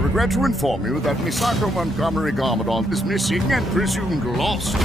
regret to inform you that Misako Montgomery Garmadon is missing and presumed lost.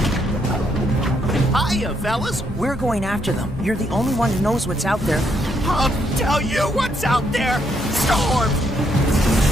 Hiya, fellas. We're going after them. You're the only one who knows what's out there. I'll tell you what's out there. Storms,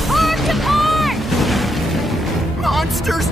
Hard to monsters,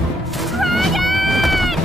Dragon!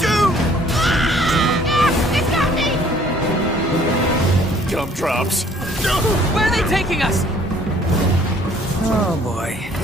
doom, Ah, it's got me! gumdrops. Where are they taking us?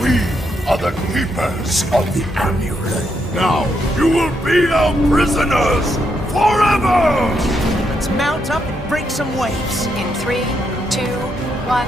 We are the keepers of the amulet. Now, you will be our prisoners forever! Let's mount up and break some waves. In three, two, one.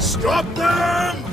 Stop them!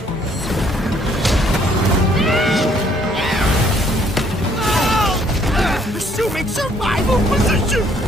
Assuming survival position.